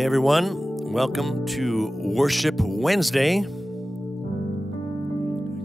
Hey everyone, welcome to Worship Wednesday.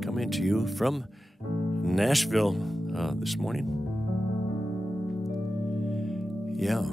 Coming to you from Nashville uh, this morning. Yeah,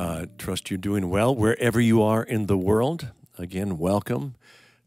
uh, trust you're doing well wherever you are in the world. Again, welcome.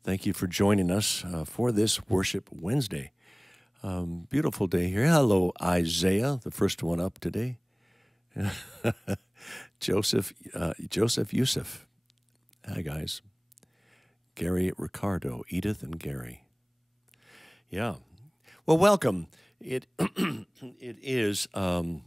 Thank you for joining us uh, for this Worship Wednesday. Um, beautiful day here. Hello, Isaiah, the first one up today. Joseph, uh, Joseph Yusuf. Hi, guys. Gary Ricardo, Edith, and Gary. Yeah. Well, welcome. It it is um,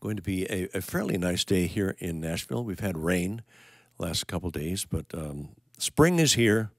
going to be a, a, fairly nice day here in Nashville. We've had rain last couple days, but um, spring is here.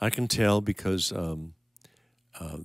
I can tell because um, uh,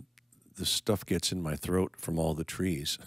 the stuff gets in my throat from all the trees.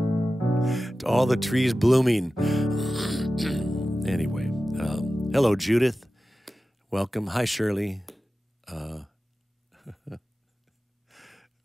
all the trees blooming. anyway, hello, Judith. Welcome. Hi, Shirley. Uh,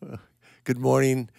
good morning,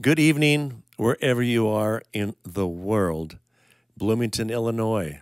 good evening, wherever you are in the world. Bloomington, Illinois.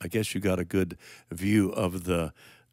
I guess you got a good view of the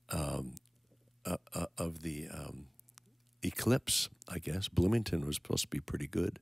um, uh, uh, of the um, eclipse. I guess Bloomington was supposed to be pretty good.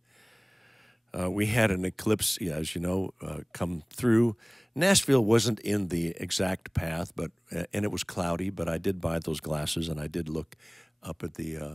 Uh, we had an eclipse, yeah, as you know, uh, come through. Nashville wasn't in the exact path, but uh, and it was cloudy. But I did buy those glasses, and I did look up at the, uh,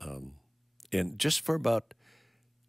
um, and just for about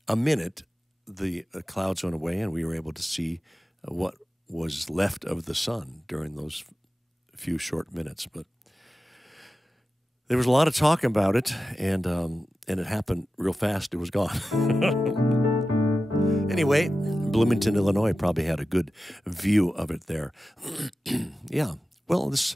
a minute, the clouds went away, and we were able to see uh, what was left of the sun during those few short minutes. But there was a lot of talk about it, and um, and it happened real fast. It was gone. Anyway, Bloomington, Illinois probably had a good view of it there. yeah, well, let's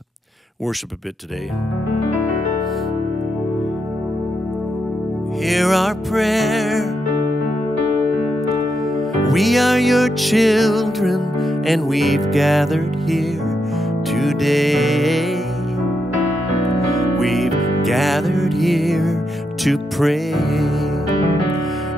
worship a bit today. Hear our prayer. We are your children, and we've gathered here today. We've gathered here to pray.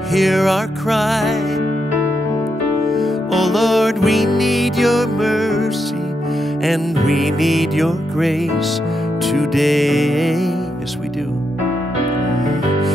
Hear our cry Oh Lord, we need your mercy and we need your grace today. Yes, we do.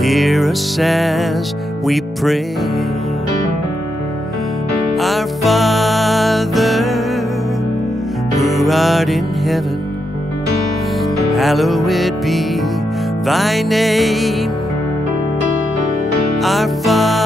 Hear us as we pray. Our Father, who art in heaven, hallowed be thy name. Our Father,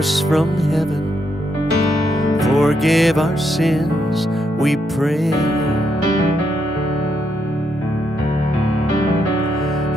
from heaven. Forgive our sins, we pray.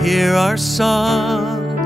Hear our song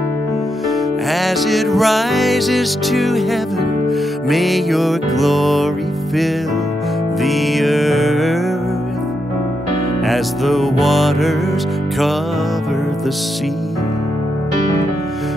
as it rises to heaven. May your glory fill the earth as the waters cover the sea.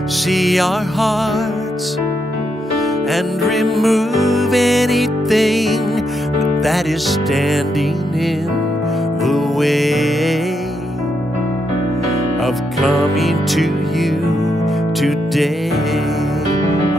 See our hearts and remove anything that is standing in the way of coming to you today.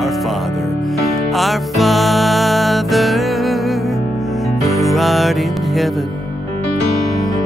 Our Father, our Father, who art in heaven,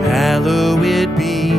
hallowed be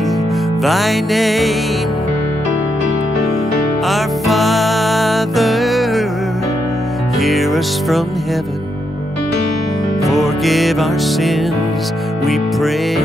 thy name. Our Father, hear us from heaven. Forgive our sins, we pray.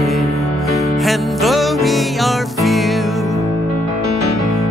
And though we are few,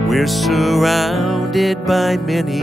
we're surrounded by many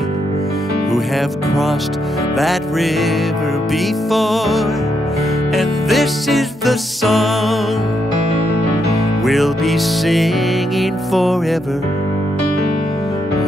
who have crossed that river before. And this is the song we'll be singing forever.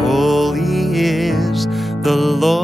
Holy is the Lord.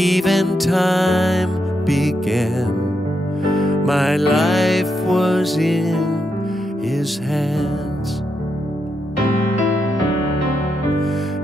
Even time began. My life was in his hands.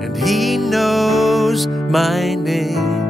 And he knows my name.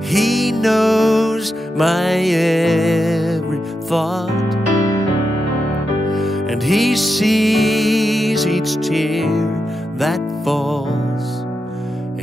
He knows my every thought. And he sees each tear.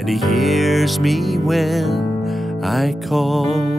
He hears me when I call.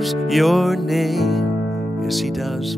Knows your name. Yes, He does.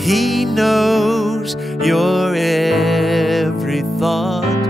He knows your every thought,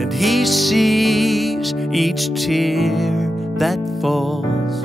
and He sees each tear that falls,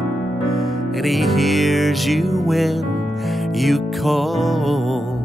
and He hears you when you call.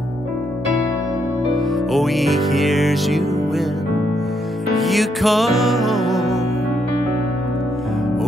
Oh, He hears you when you call.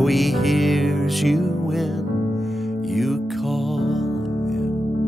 He hears you when you call. him.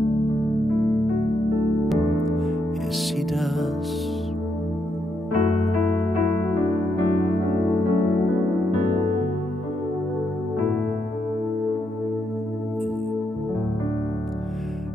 Yes, He does.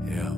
Yeah.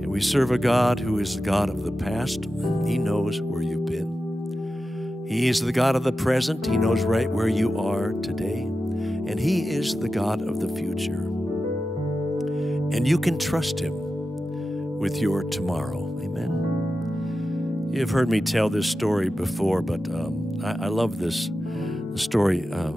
Yeah, we serve a God who is the God of the past. He knows where you've been. He is the God of the present. He knows right where you are today. And He is the God of the future. And you can trust Him with your tomorrow. Amen. You've heard me tell this story before, but um, I, I love this story. Uh,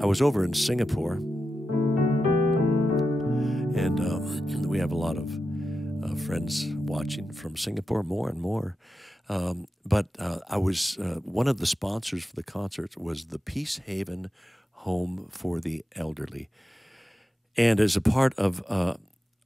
I was over in Singapore, and um, we have a lot of uh, friends watching from Singapore, more and more. Um, but uh, I was uh, one of the sponsors for the concert was the Peace Haven Home for the Elderly, and as a part of uh,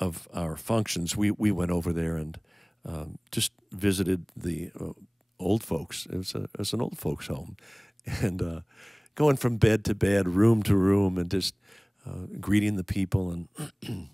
of our functions, we we went over there and um, just visited the uh, old folks. It was a it was an old folks home, and uh, going from bed to bed, room to room, and just uh, greeting the people and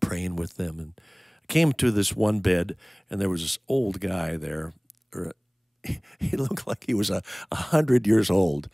praying with them. And came to this one bed, and there was this old guy there. Or he looked like he was a, a hundred years old.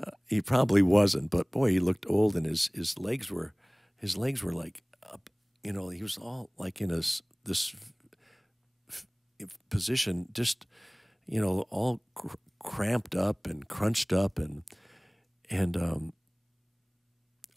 Uh, he probably wasn't, but boy, he looked old, and his his legs were his legs were like up. You know, he was all like in a this position, just you know, all cr- cramped up and crunched up, and and um,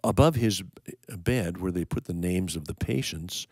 above his bed, where they put the names of the patients,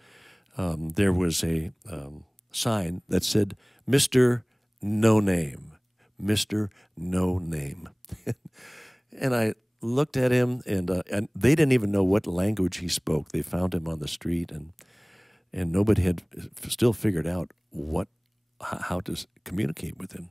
um, there was a um, sign that said, "Mister No Name." Mister No Name. and I looked at him, and uh, and they didn't even know what language he spoke. They found him on the street, and and nobody had still figured out what how to communicate with him.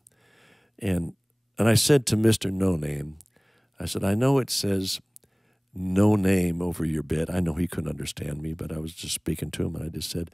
And and I said to Mister No Name, I said, I know it says no name over your bed. I know he couldn't understand me, but I was just speaking to him, and I just said,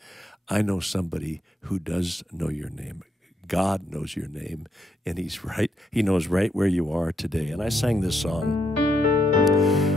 I know somebody who does know your name. God knows your name, and He's right. He knows right where you are today. And I sang this song.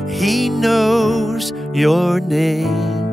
He knows your name.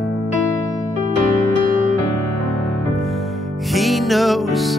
He knows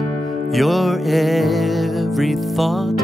your every thought.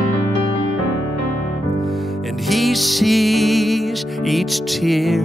And He sees each tear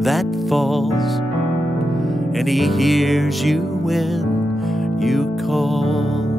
that falls. And He hears you when you call.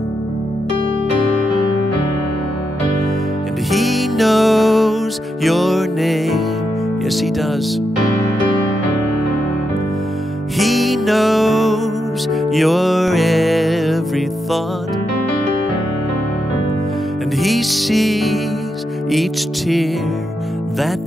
Knows your name. Yes, He does. He knows your every thought. And He sees each tear that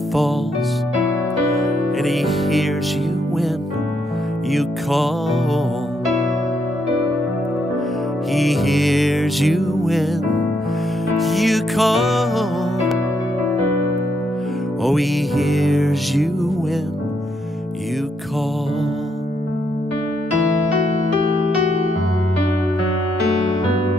He hears you when you call.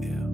Yeah.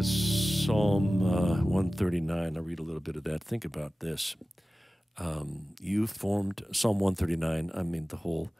Psalm uh, 139? I'll read a little bit of that. Think about this. Um, you formed Psalm 139. I mean, the whole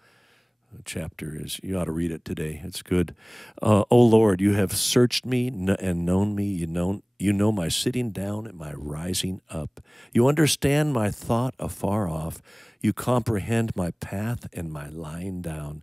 chapter is, you ought to read it today. It's good. Uh, oh Lord, you have searched me and known me. You know, you know my sitting down and my rising up. You understand my thought afar off. You comprehend my path and my lying down,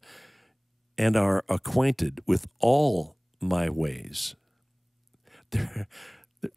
and are acquainted with all my ways. There,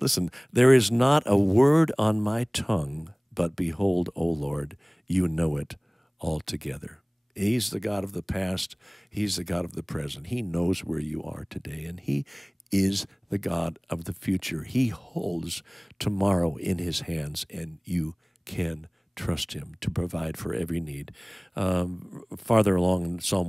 listen, there is not a word on my tongue, but behold, O Lord, you know it altogether. He's the God of the past. He's the God of the present. He knows where you are today, and He is the God of the future. He holds tomorrow in His hands, and you can trust Him to provide for every need. Um, farther along in Psalm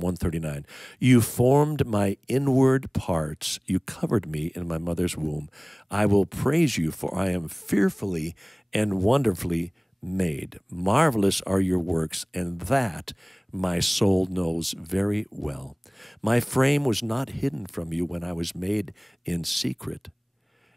139, you formed my inward parts, you covered me in my mother's womb. I will praise you, for I am fearfully and wonderfully made. Marvelous are your works, and that my soul knows very well. My frame was not hidden from you when I was made in secret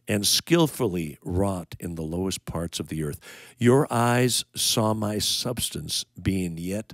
and skillfully wrought in the lowest parts of the earth. Your eyes saw my substance being yet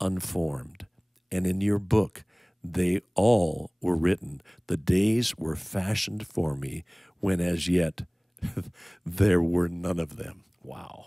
unformed, and in your book they all were written. The days were fashioned for me when as yet there were none of them. Wow.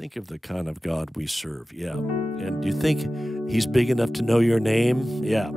Think of the kind of God we serve. Yeah. And do you think He's big enough to know your name? Yeah.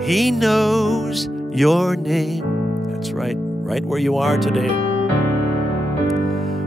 He knows your name. That's right, right where you are today.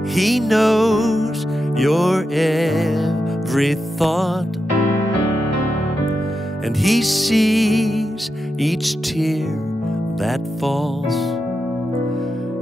He knows your every thought. And He sees each tear that falls.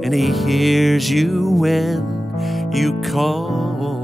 And He hears you when you call.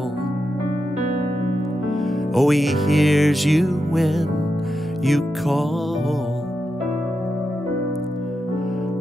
Oh, he hears you when you call.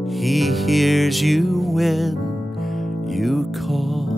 He hears you when you call.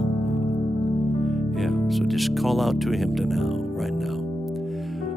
Yeah, so just call out to him to now, right now.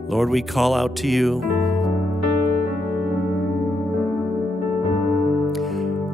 Lord, we call out to you.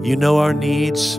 You know our needs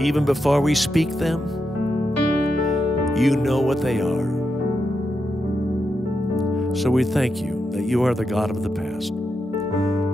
even before we speak them. You know what they are. So we thank you that you are the God of the past,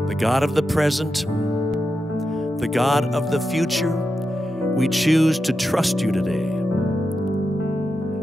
the God of the present, the God of the future. We choose to trust you today.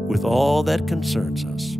with all that concerns us.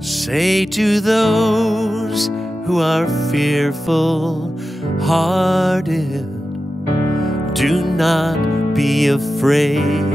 Say to those who are fearful hearted, do not be afraid.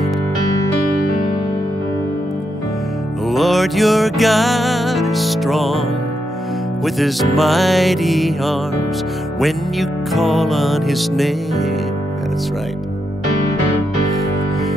Lord your God is strong with his mighty arms when you call on his name. That's right.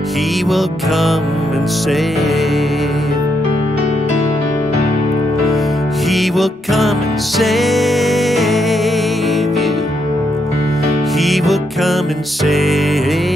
He will come and save. He will come and save you. He will come and save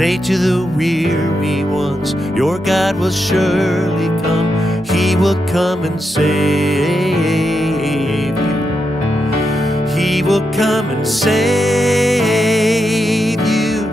Say to the weary ones, Your God will surely come. He will come and save you. He will come and save you.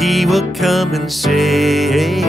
He will come and save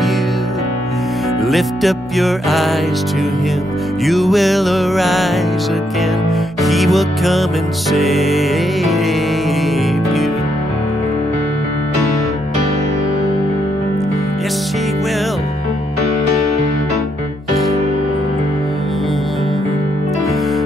you. Lift up your eyes to him. You will arise again. He will come and save Yes, he will.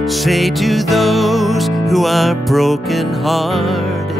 Say to those who are broken-hearted,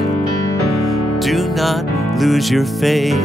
do not lose your faith.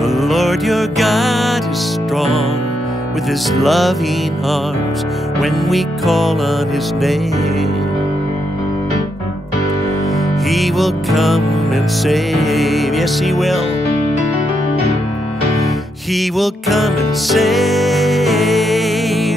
The Lord your God is strong with his loving arms when we call on his name. Will come and save. Yes, he will. He will come and save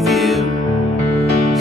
you.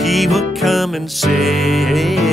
He will come and save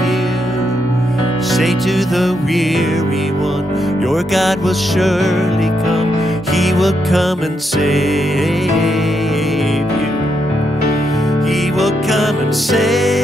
you. Say to the weary one, Your God will surely come. He will come and save you. He will come and save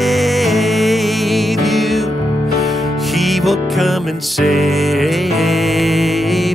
will come and save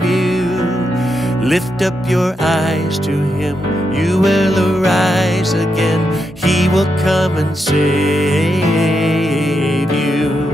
you. Lift up your eyes to him. You will arise again. He will come and save you.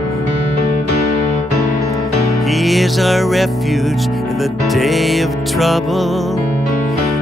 He is our refuge in the day of trouble.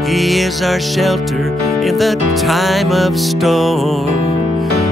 He is our shelter in the time of storm.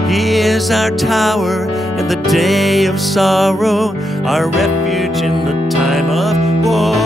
He is our tower in the day of sorrow, our refuge in the time of war.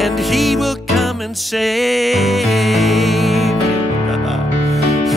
And He will come and save you.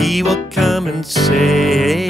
He will come and save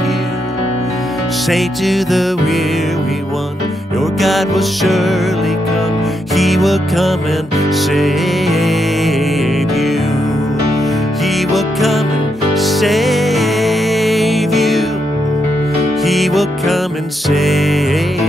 you. Say to the weary one, Your God will surely come. He will come and save you. He will come and save come and save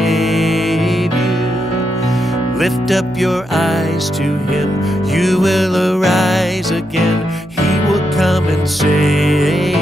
you. Lift up your eyes to Him. You will arise again. He will come and save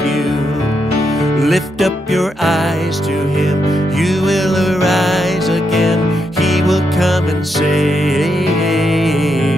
you. Lift up your eyes to Him. You will arise again. He will come and save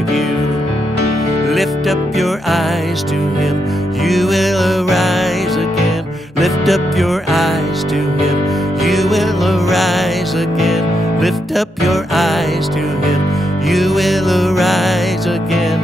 you. Lift up your eyes to Him. You will arise again. Lift up your eyes again. Lift up your eyes to Him. You will arise again.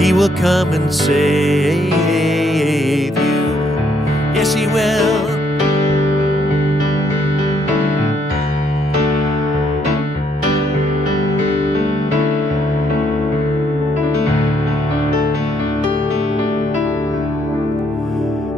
He will come and save you. Yes, He will.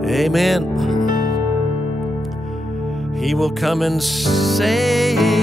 Amen. He will come and save.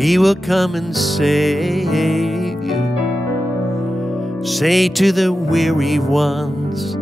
He will come and save you. Say to the weary ones,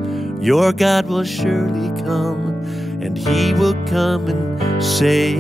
Your God will surely come, and He will come and save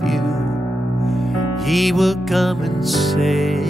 you. He will come and save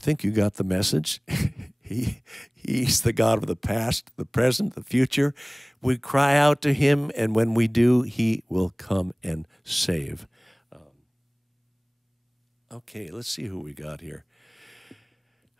think you got the message. he, he He's the God of the past, the present, the future. We cry out to Him, and when we do, He will come and save. Um, okay, let's see who we got here.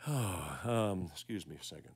Oh, um, excuse me a second.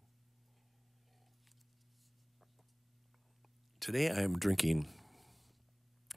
Today I am drinking,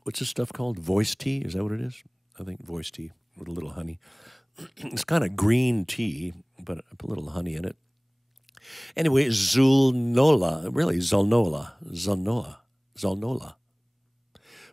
what's this stuff called? Voice tea? Is that what it is? I think voice tea with a little honey. it's kind of green tea, but I put a little honey in it. Anyway, Zulnola, really Zulnola, Zulnola, Zulnola,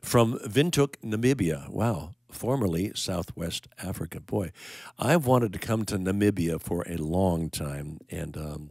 from Windhoek, Namibia. Wow, formerly Southwest Africa. Boy, I've wanted to come to Namibia for a long time, and um,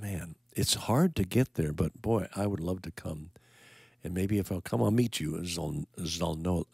man, it's hard to get there. But boy, I would love to come and maybe if I'll come, I'll meet you, Zolnola,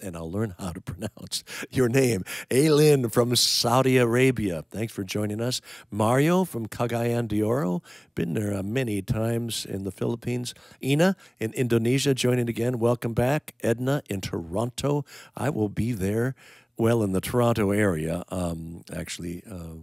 and I'll learn how to pronounce your name. Aylin from Saudi Arabia, thanks for joining us. Mario from Cagayan de Oro, been there uh, many times in the Philippines. Ina in Indonesia, joining again. Welcome back. Edna in Toronto, I will be there. Well, in the Toronto area, um, actually. Uh,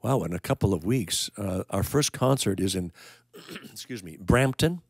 wow, in a couple of weeks. Uh, our first concert is in, excuse me, Brampton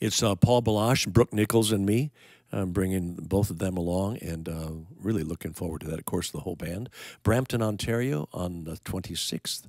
it's uh, Paul Baloche, Brooke Nichols, and me. I'm bringing both of them along and uh, really looking forward to that. Of course, the whole band. Brampton, Ontario on the 26th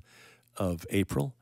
of April.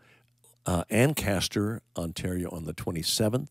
Uh, Ancaster, Ontario on the 27th.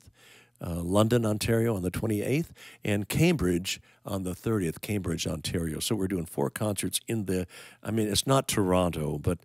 Uh, London, Ontario on the 28th, and Cambridge on the 30th, Cambridge, Ontario. So we're doing four concerts in the, I mean, it's not Toronto, but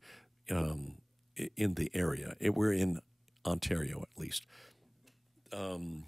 um, in the area. It, we're in Ontario at least um,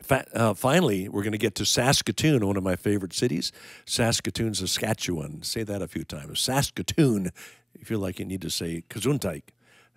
fa- uh, finally, we're going to get to Saskatoon, one of my favorite cities. Saskatoon, Saskatchewan. Say that a few times. Saskatoon. If you like you need to say Gesundheit.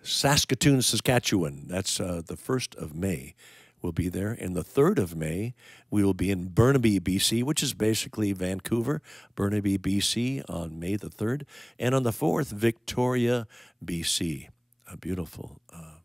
Saskatoon, Saskatchewan. That's uh, the 1st of May. We'll be there. And the 3rd of May, we will be in Burnaby, BC, which is basically Vancouver, Burnaby, BC, on May the 3rd. And on the 4th, Victoria, BC. A beautiful uh,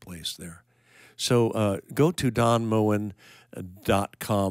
place there. So uh, go to donmoen.com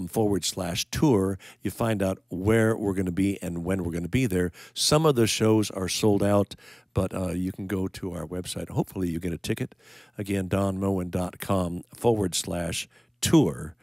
forward slash tour. You find out where we're going to be and when we're going to be there. Some of the shows are sold out, but uh, you can go to our website. Hopefully, you get a ticket. Again, donmoen.com forward slash tour,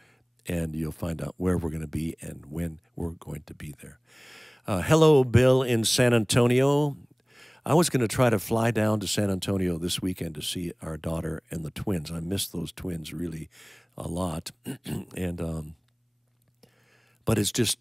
and you'll find out where we're going to be and when we're going to be there. Uh, hello, Bill in San Antonio. I was going to try to fly down to San Antonio this weekend to see our daughter and the twins. I miss those twins really a lot, and um, but it's just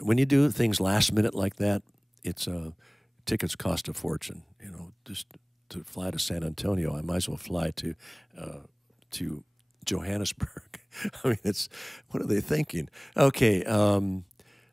when you do things last minute like that, it's uh, tickets cost a fortune. You know, just to fly to San Antonio, I might as well fly to uh, to Johannesburg. I mean, it's what are they thinking? Okay, um,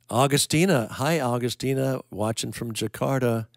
Augustina. Hi, Augustina, watching from Jakarta.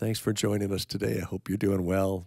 Thanks for joining us today. I hope you're doing well.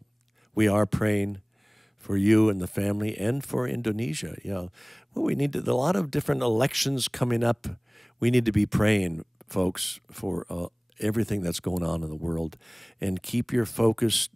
We are praying for you and the family and for Indonesia. Yeah. Well, we need to, a lot of different elections coming up. We need to be praying, folks, for uh, everything that's going on in the world and keep your focus.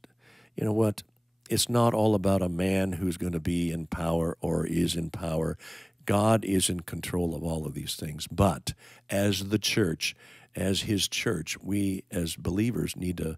You know what? It's not all about a man who's going to be in power or is in power. God is in control of all of these things. But as the church, as His church, we as believers need to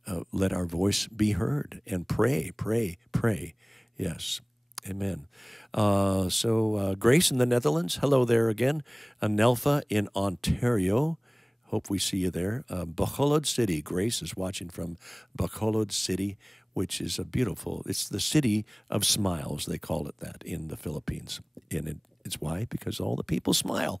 uh, let our voice be heard and pray, pray, pray. Yes. Amen. Uh, so, uh, Grace in the Netherlands, hello there again. Anelfa in Ontario, hope we see you there. Uh, Bacolod City, Grace is watching from Bacolod City, which is a beautiful, it's the city of smiles, they call it that in the Philippines. And it, it's why? Because all the people smile.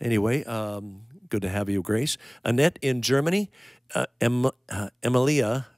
Anyway, um, good to have you, Grace. Annette in Germany, uh, em, uh, Emilia,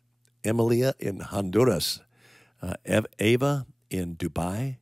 Emilia in Honduras, uh, Ava in Dubai,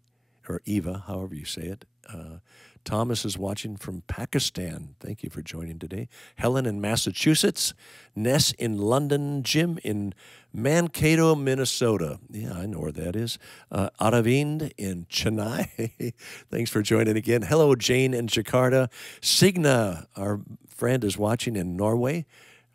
or Eva, however you say it. Uh, Thomas is watching from Pakistan. Thank you for joining today. Helen in Massachusetts. Ness in London. Jim in Mankato, Minnesota. Yeah, I know where that is. Uh, Aravind in Chennai. Thanks for joining again. Hello, Jane in Jakarta. Signa, our friend, is watching in Norway.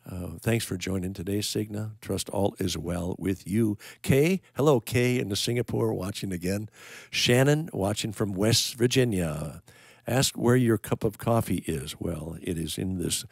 Uh, thanks for joining today, Signa. Trust all is well with you. Kay, hello, Kay in the Singapore, watching again. Shannon, watching from West Virginia. Ask where your cup of coffee is. Well, it is in this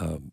um,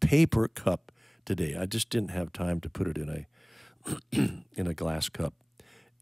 paper cup today. I just didn't have time to put it in a in a glass cup,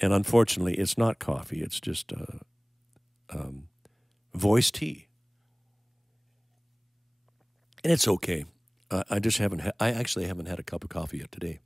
and unfortunately, it's not coffee. It's just uh, um, voice tea, and it's okay. I just haven't. Ha- I actually haven't had a cup of coffee yet today.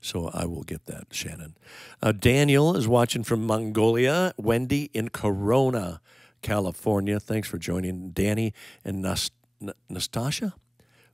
So I will get that, Shannon. Uh, Daniel is watching from Mongolia. Wendy in Corona, California. Thanks for joining. Danny and Nastasha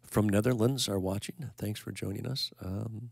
from Netherlands are watching. Thanks for joining us. Um,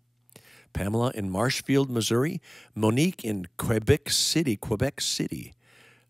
Pamela in Marshfield, Missouri. Monique in Quebec City, Quebec City.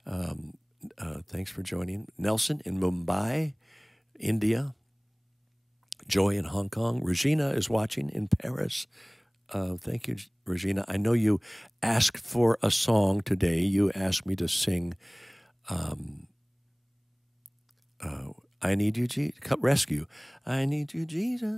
Um, uh, thanks for joining. Nelson in Mumbai, India. Joy in Hong Kong. Regina is watching in Paris. Uh, thank you, Regina. I know you asked for a song today. You asked me to sing um, uh, I Need You, Jesus. Rescue. I need you, Jesus.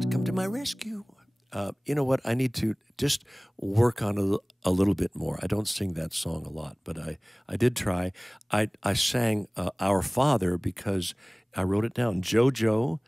To come to my rescue. Uh, you know what? I need to just work on a, a, little bit more. I don't sing that song a lot, but I, I did try. I, I sang uh, Our Father because I wrote it down. Jojo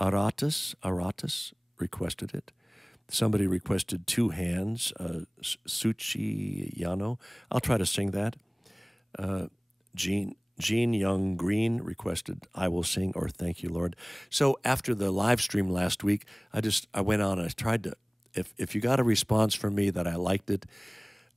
Aratus, Aratus requested it. Somebody requested Two Hands, uh, Suchi Yano. I'll try to sing that. Uh, Jean, Jean Young Green requested I Will Sing or Thank You, Lord. So after the live stream last week, I just I went on and I tried to if if you got a response from me that I liked it,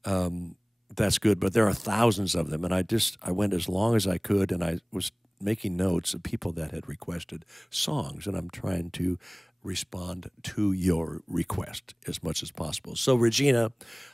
um, that's good. But there are thousands of them, and I just I went as long as I could, and I was making notes of people that had requested songs, and I'm trying to respond to your request as much as possible. So, Regina,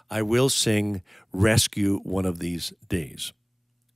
I will sing Rescue one of these days,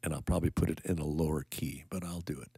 and I'll probably put it in a lower key, but I'll do it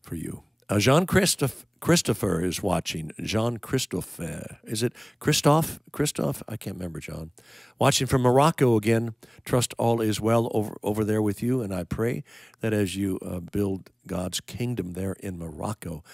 for you. Uh, Jean Christophe, Christopher is watching. Jean Christophe, is it Christophe? Christophe? I can't remember, John. Watching from Morocco again. Trust all is well over, over there with you, and I pray that as you uh, build God's kingdom there in Morocco,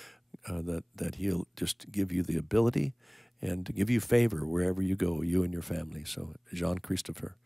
uh, that that He'll just give you the ability and give you favor wherever you go, you and your family. So, Jean Christopher,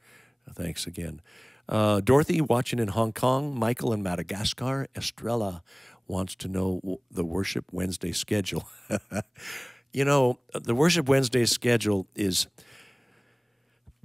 uh, thanks again. Uh, Dorothy watching in Hong Kong. Michael in Madagascar. Estrella wants to know the Worship Wednesday schedule. you know, the Worship Wednesday schedule is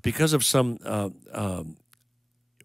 because of some uh, um,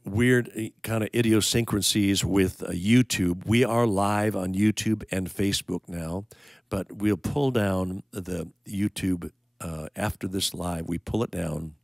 weird eh, kind of idiosyncrasies with uh, YouTube. We are live on YouTube and Facebook now, but we'll pull down the YouTube uh, after this live. We pull it down.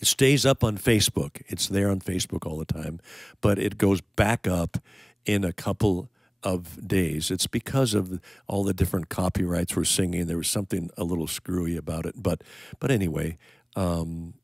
It stays up on Facebook. It's there on Facebook all the time, but it goes back up in a couple of days. It's because of all the different copyrights we're singing. There was something a little screwy about it, but but anyway, um,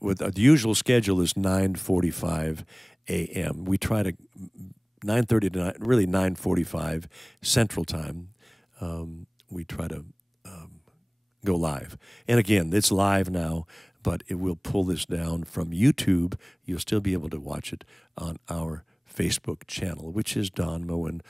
with uh, the usual schedule is 9:45 a.m. We try to 9:30 to 9, really 9:45 Central Time. Um, we try to um, go live, and again, it's live now, but it will pull this down from YouTube. You'll still be able to watch it on our Facebook channel, which is Don Moen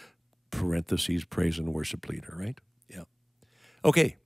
parentheses praise and worship leader, right? Yeah. Okay.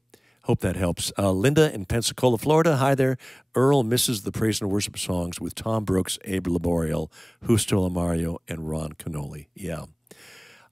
Hope that helps. Uh, Linda in Pensacola, Florida. Hi there. Earl misses the praise and worship songs with Tom Brooks, Abe Laboriel, Justo Almario, and Ron Kenoly. Yeah,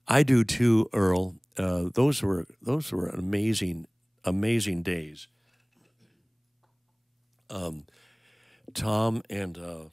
I do too, Earl. Uh, those were those were amazing, amazing days. Um, Tom and uh,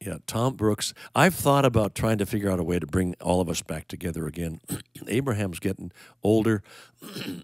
yeah, Tom Brooks. I've thought about trying to figure out a way to bring all of us back together again. Abraham's getting older.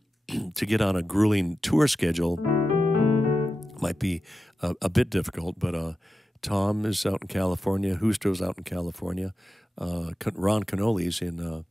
to get on a grueling tour schedule might be a, a bit difficult, but uh, Tom is out in California. Justo's out in California. Uh, Ron Kenoly's in uh,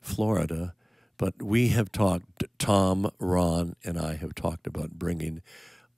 Florida. But we have talked, Tom, Ron, and I have talked about bringing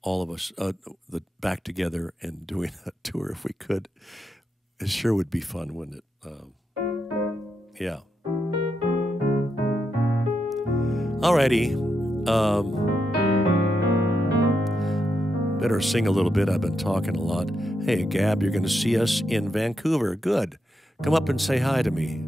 all of us uh, the, back together and doing a tour if we could. It sure would be fun, wouldn't it? Um, yeah. Alrighty. Um, better sing a little bit. I've been talking a lot. Hey, Gab, you're going to see us in Vancouver. Good. Come up and say hi to me.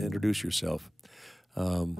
Introduce yourself. Um,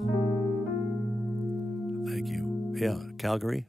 thank you. Yeah, Calgary,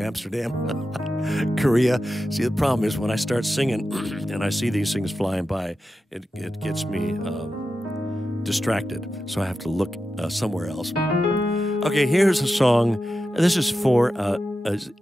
Amsterdam, Korea. See, the problem is when I start singing and I see these things flying by, it, it gets me um, distracted. So I have to look uh, somewhere else. Okay, here's a song. This is for uh,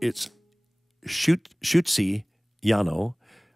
it's shoot Shootsie Yano.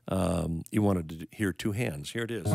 Um, you wanted to hear two hands. Here it is.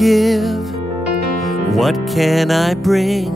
Give? What can I bring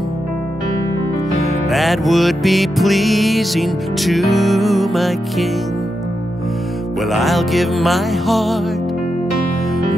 that would be pleasing to my King? Well, I'll give my heart,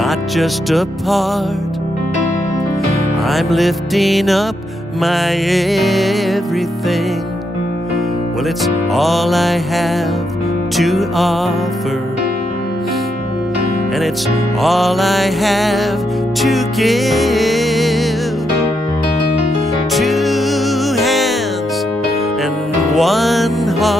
not just a part. I'm lifting up my everything. Well, it's all I have to offer and it's all I have to give.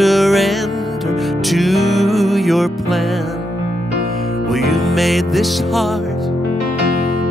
Surrender to your plan. Well, you made this heart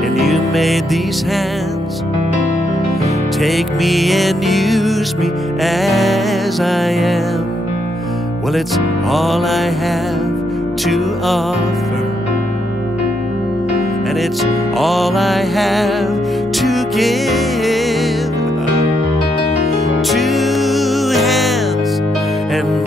and you made these hands. Take me and use me as I am. Well, it's all I have to offer and it's all I have to give.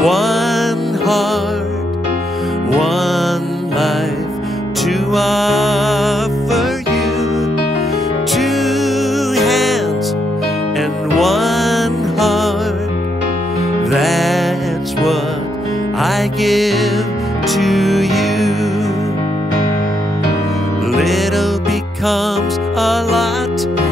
One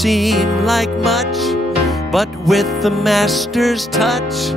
seem like much, but with the Master's touch,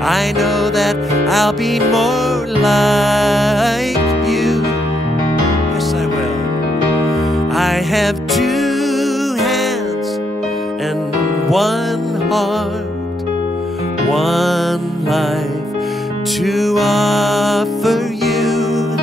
I know that I'll be more like you. Yes, I will. I have two hands and one heart, one life to offer you.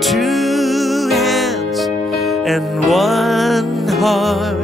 Two hands and one heart,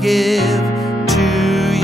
give to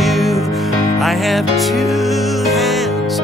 you. I have two hands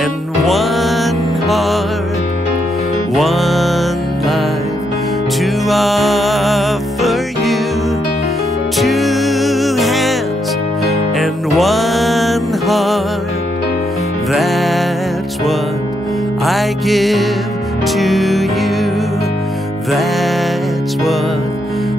and one heart, one life to offer you. Two hands and one heart, that's what I give to you. That's what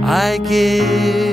I give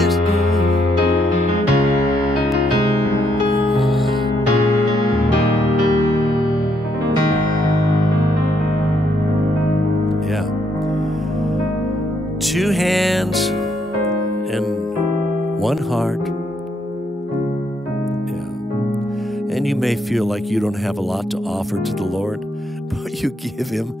like you don't have a lot to offer to the Lord, but you give Him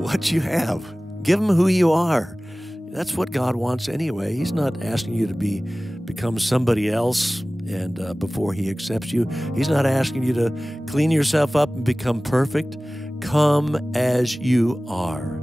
what you have. Give Him who you are. That's what God wants anyway. He's not asking you to be become somebody else and uh, before he accepts you. He's not asking you to clean yourself up and become perfect. Come as you are.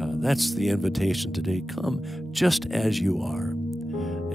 Uh, that's the invitation today. Come just as you are.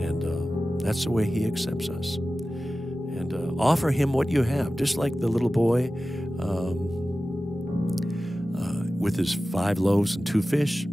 And uh, that's the way He accepts us. Uh, offer Him what you have, just like the little boy um, uh, with his five loaves and two fish,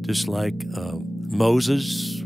just like uh, Moses.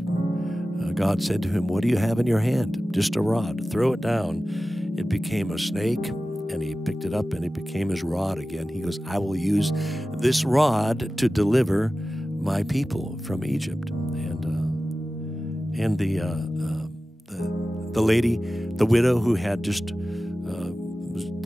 God said to him, What do you have in your hand? just a rod. Throw it down. It became a snake, and he picked it up and it became his rod again. He goes, I will use this rod to deliver my people from Egypt. And, uh, and the, uh, uh, the, the lady, the widow who had just uh,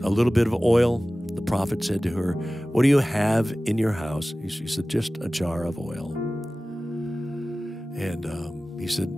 a little bit of oil, the prophet said to her, What do you have in your house? She said, Just a jar of oil. And um, he said,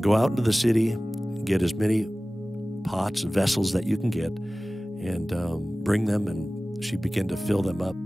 Go out into the city, get as many pots, and vessels that you can get, and um, bring them. And she began to fill them up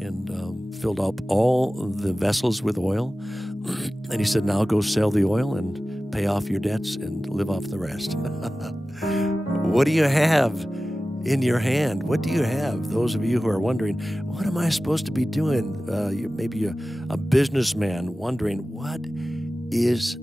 and um, filled up all the vessels with oil. and he said, Now go sell the oil and pay off your debts and live off the rest. what do you have in your hand? What do you have? Those of you who are wondering, what am I supposed to be doing? Uh, maybe a, a businessman wondering, what is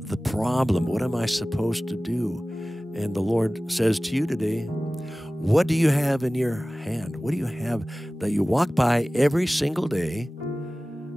the problem? What am I supposed to do? And the Lord says to you today, what do you have in your hand? What do you have that you walk by every single day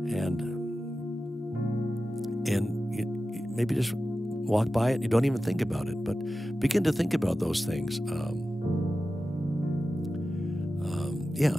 and and maybe just walk by it you don't even think about it, but begin to think about those things. Um, um, yeah.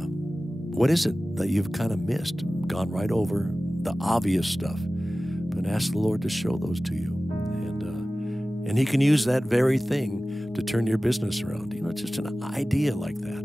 What is it that you've kind of missed, gone right over the obvious stuff? But ask the Lord to show those to you. And, uh, and He can use that very thing to turn your business around. You know, it's just an idea like that.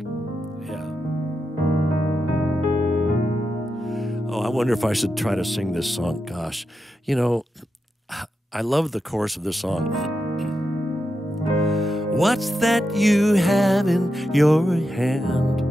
Yeah. Oh, I wonder if I should try to sing this song. Gosh, you know, I love the chorus of this song. What's that you have in your hand?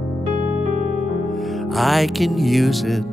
I can use it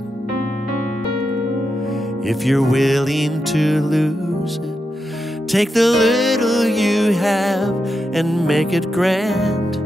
if you're willing to lose it. Take the little you have and make it grand.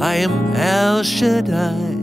I am El Shaddai,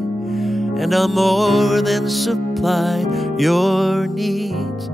and I'll more than supply your needs.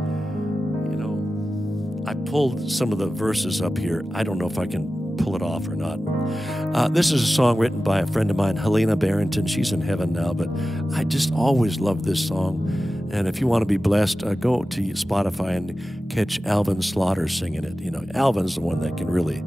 I pulled some of the verses up here. I don't know if I can pull it off or not. Uh, this is a song written by a friend of mine, Helena Barrington. She's in heaven now, but I just always love this song. And if you want to be blessed, uh, go to Spotify and catch Alvin Slaughter singing it. You know, Alvin's the one that can really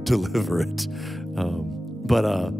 deliver it. Um, but uh,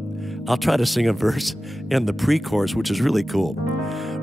I'll try to sing a verse in the pre chorus, which is really cool.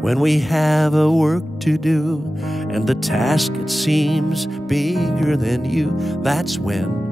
When we have a work to do and the task it seems bigger than you, that's when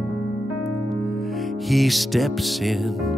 He steps in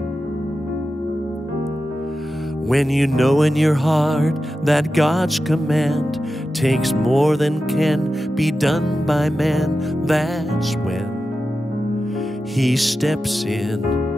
when you know in your heart that God's command takes more than can be done by man, that's when He steps in.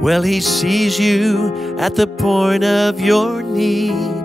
Well, He sees you at the point of your need.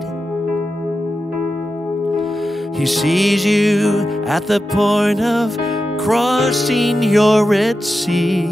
He sees you at the point of crossing your Red Sea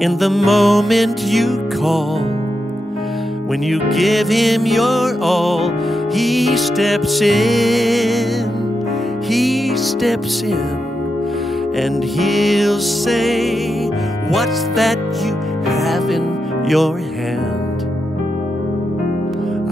in the moment you call. When you give him your all, he steps in. He steps in. And he'll say, What's that you have in your hand?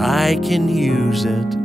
I can use it.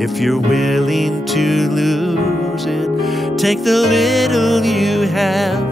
If you're willing to lose it, take the little you have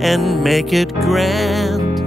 and make it grand.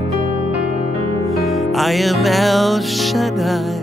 I am El Shaddai,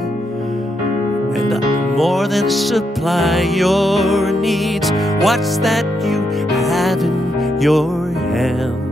and I more than supply your needs. What's that you have in your hand?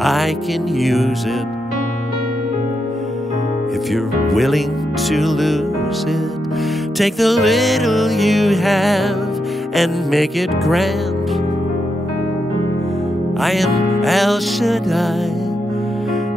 I can use it if you're willing to lose it. Take the little you have and make it grand. I am El Shaddai,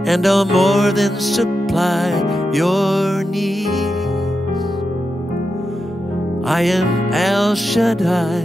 and I'll more than supply your needs. I am El Shaddai,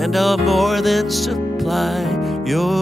and I'll more than supply your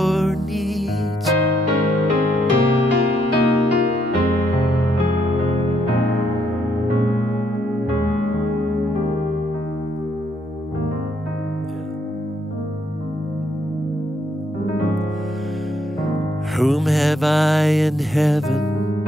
have I in heaven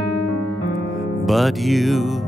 but you?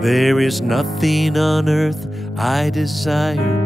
There is nothing on earth I desire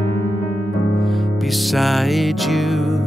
beside you.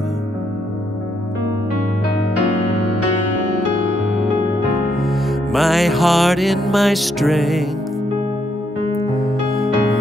My heart and my strength,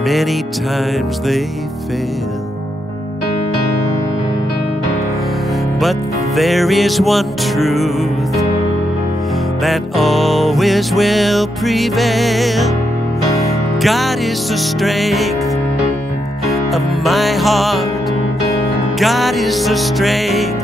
many times they fail. But there is one truth that always will prevail. God is the strength of my heart. God is the strength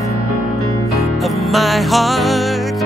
of my heart.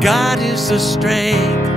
God is the strength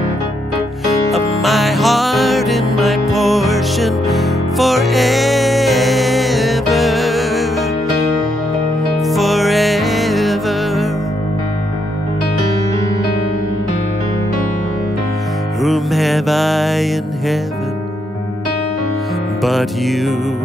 of my heart and my portion forever. Have I in heaven but you?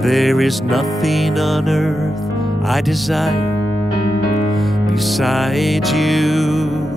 There is nothing on earth I desire beside you.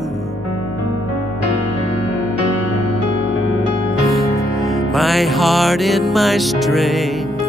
My heart and my strength,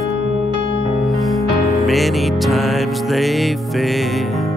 many times they fail.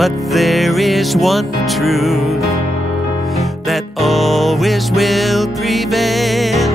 But there is one truth that always will prevail.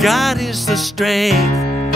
God is the strength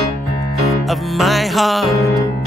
of my heart.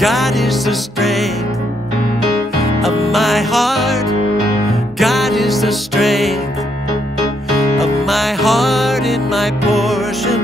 God is the strength of my heart. God is the strength of my heart and my portion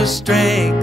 The strength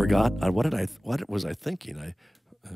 forgot I- what did I what was I thinking? I uh,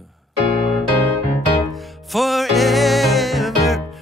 forever.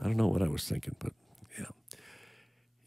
I don't know what I was thinking, but yeah,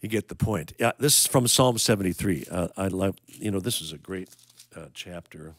you get the point. Yeah, this is from Psalm seventy three. Uh, I love you know this is a great uh, chapter.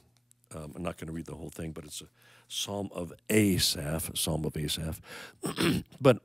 Um, I'm not going to read the whole thing, but it's a Psalm of Asaph, Psalm of Asaph. but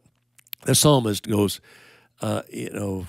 the psalmist goes, uh, you know,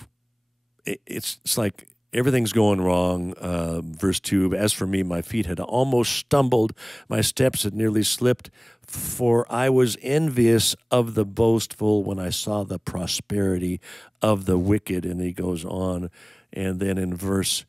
it, it's it's like everything's going wrong. Uh, verse two. As for me, my feet had almost stumbled, my steps had nearly slipped, for I was envious of the boastful when I saw the prosperity of the wicked. And he goes on, and then in verse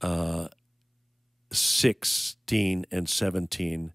uh, sixteen and seventeen.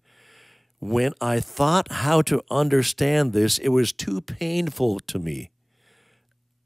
When I thought how to understand this, it was too painful to me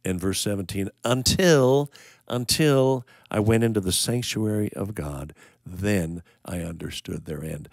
in verse 17 until until i went into the sanctuary of god then i understood their end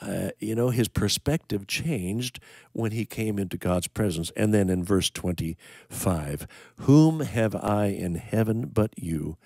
uh, you know his perspective changed when he came into god's presence and then in verse 25 whom have i in heaven but you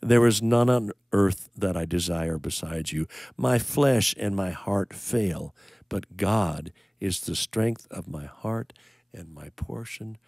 there is none on earth that i desire besides you my flesh and my heart fail but god is the strength of my heart and my portion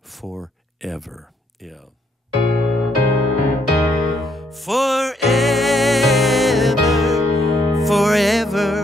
forever. Yeah. Forever, forever.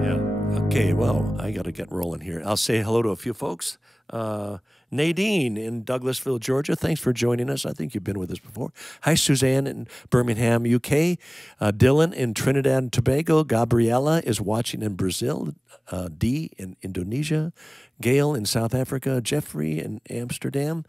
Yeah. Okay, well, I got to get rolling here. I'll say hello to a few folks. Uh, Nadine in Douglasville, Georgia. Thanks for joining us. I think you've been with us before. Hi, Suzanne in Birmingham, UK. Uh, Dylan in Trinidad and Tobago. Gabriella is watching in Brazil. Uh, Dee in Indonesia. Gail in South Africa. Jeffrey in Amsterdam.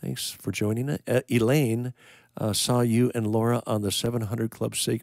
Thanks for joining us. Uh, Elaine uh, saw you and Laura on the 700 Club. Sig-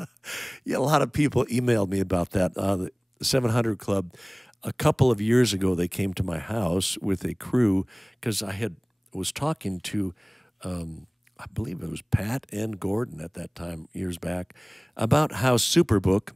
yeah, a lot of people emailed me about that. Uh, the 700 Club a couple of years ago they came to my house with a crew because I had was talking to um, I believe it was Pat and Gordon at that time, years back, about how Superbook,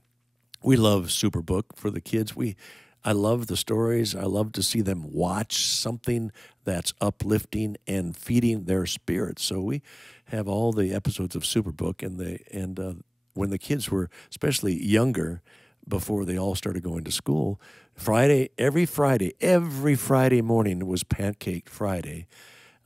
we love Superbook for the kids. We, I love the stories. I love to see them watch something that's uplifting and feeding their spirits. So we have all the episodes of Superbook, and the and uh, when the kids were especially younger, before they all started going to school, Friday every Friday every Friday morning was Pancake Friday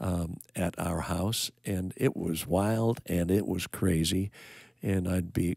um, at our house, and it was wild and it was crazy, and I'd be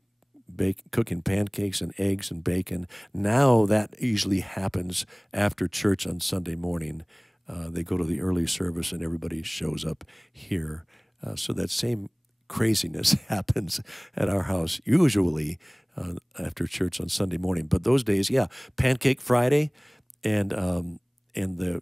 bake, cooking pancakes and eggs and bacon. Now that usually happens after church on Sunday morning. Uh, they go to the early service and everybody shows up here. Uh, so that same craziness happens at our house usually uh, after church on Sunday morning. But those days, yeah, Pancake Friday, and um, and the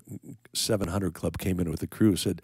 700 Club came in with a crew said.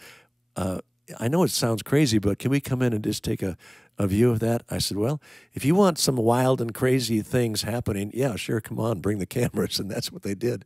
Uh, I know it sounds crazy, but can we come in and just take a, a view of that? I said, Well, if you want some wild and crazy things happening, yeah, sure, come on, bring the cameras. And that's what they did.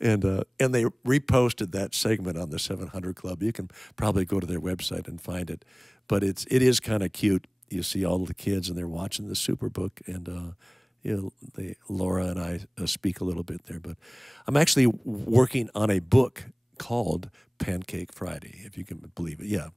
And, uh, and they reposted that segment on the 700 Club. You can probably go to their website and find it. But it's, it is kind of cute. You see all the kids and they're watching the Superbook. And, uh, you know, they, Laura and I uh, speak a little bit there. But I'm actually working on a book called Pancake Friday, if you can believe it. Yeah,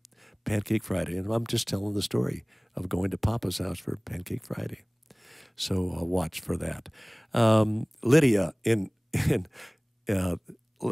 Pancake Friday. And I'm just telling the story of going to Papa's house for Pancake Friday. So uh, watch for that. Um, Lydia in, in uh,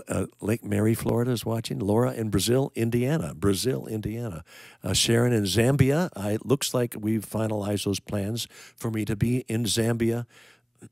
uh, Lake Mary, Florida is watching. Laura in Brazil, Indiana. Brazil, Indiana. Uh, Sharon in Zambia. I, it looks like we've finalized those plans for me to be in Zambia.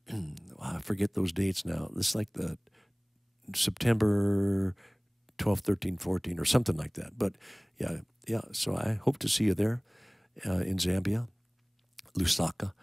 I forget those dates now. It's like the September 12, 13, 14, or something like that. But yeah, yeah. So I hope to see you there in Zambia, Lusaka.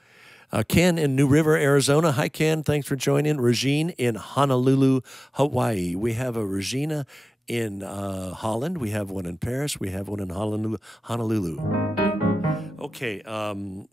Uh, Ken in New River, Arizona. Hi, Ken. Thanks for joining. Regine in Honolulu, Hawaii. We have a Regina in uh, Holland. We have one in Paris. We have one in Honolulu. Honolulu. Okay. Um,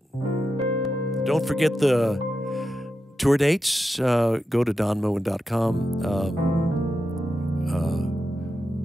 don't forget the tour dates. Uh, go to donmoen.com um,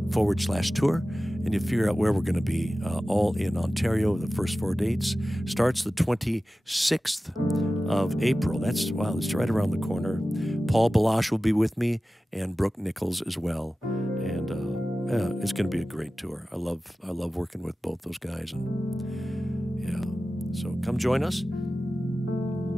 uh, forward slash tour and you figure out where we're going to be. Uh, all in Ontario, the first four dates starts the 26th of April. That's wow, it's right around the corner. Paul Baloche will be with me, and Brooke Nichols as well, and uh, yeah, it's going to be a great tour. I love I love working with both those guys, and yeah, so come join us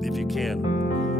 if you can.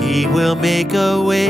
He will make a way.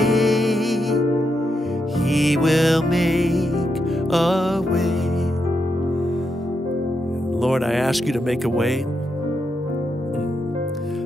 He will make a way. Lord, I ask you to make a way.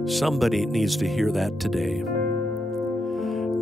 Somebody needs to hear that today.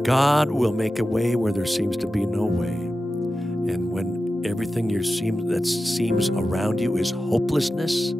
God will make a way where there seems to be no way. And when everything you seem, that seems around you is hopelessness,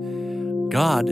God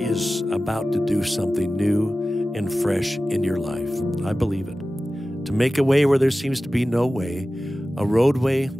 is about to do something new and fresh in your life. I believe it. To make a way where there seems to be no way, a roadway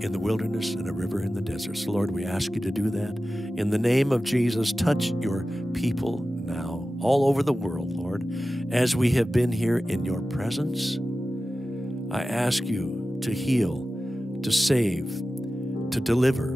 in the wilderness and a river in the desert. So, Lord, we ask you to do that. In the name of Jesus, touch your people now, all over the world, Lord. As we have been here in your presence, I ask you to heal, to save, to deliver,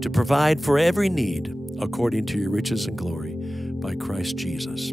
to provide for every need according to your riches and glory by Christ Jesus.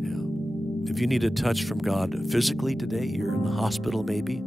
Yeah. If you need a touch from God physically today, you're in the hospital maybe,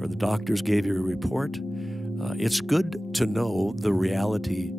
or the doctors gave you a report, uh, it's good to know the reality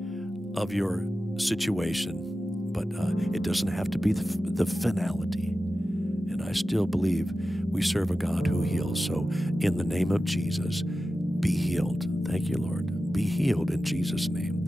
of your situation, but uh, it doesn't have to be the, the finality. And I still believe we serve a God who heals. So, in the name of Jesus, be healed. Thank you, Lord. Be healed in Jesus' name.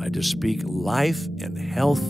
I just speak life and health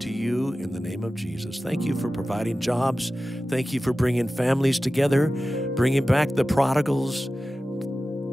to you in the name of Jesus. Thank you for providing jobs. Thank you for bringing families together, bringing back the prodigals,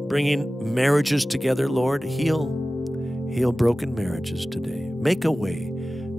bringing marriages together, Lord. Heal, heal broken marriages today. Make a way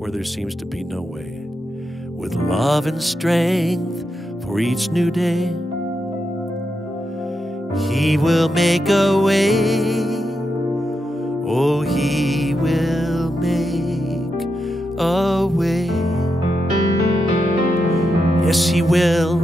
where there seems to be no way. With love and strength for each new day, He will make a way. Oh, He will make a way. Yes, He will.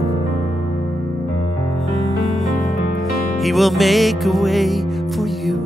He will make a way for you.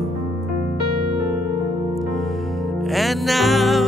And now,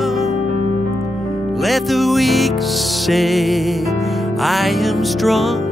let the weak say, I am strong.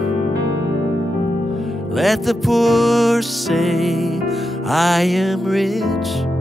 Let the poor say, I am rich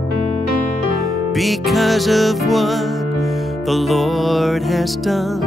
because of what the Lord has done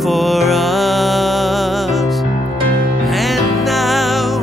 for us. And now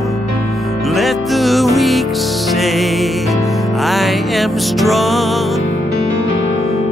let the weak say, I am strong.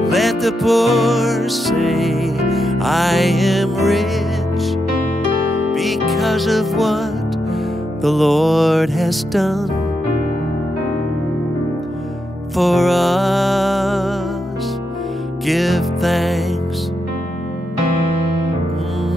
Let the poor say, I am rich because of what the Lord has done for us. Give thanks. Mm.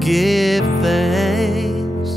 Give thanks.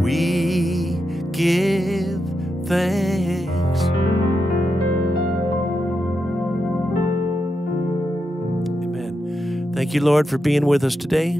We give thanks. Amen. Thank you, Lord, for being with us today.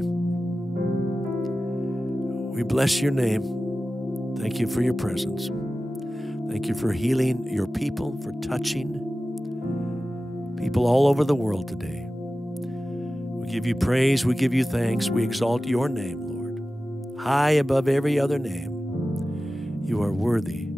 We bless your name. Thank you for your presence. Thank you for healing your people, for touching people all over the world today. We give you praise, we give you thanks, we exalt your name, Lord, high above every other name. You are worthy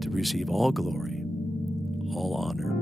to receive all glory, all honor.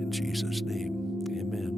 In Jesus' name, amen.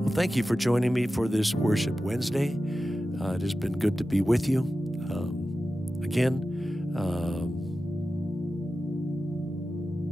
Well, thank you for joining me for this Worship Wednesday. Uh, it has been good to be with you. Again, um,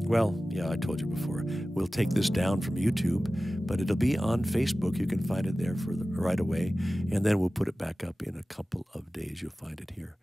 well, yeah, I told you before. We'll take this down from YouTube, but it'll be on Facebook. You can find it there for the, right away, and then we'll put it back up in a couple of days. You'll find it here.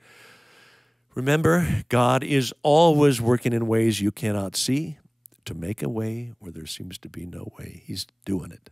Remember, God is always working in ways you cannot see to make a way where there seems to be no way. He's doing it.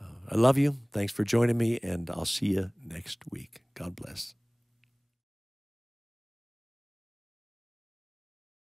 Uh, I love you. Thanks for joining me, and I'll see you next week. God bless.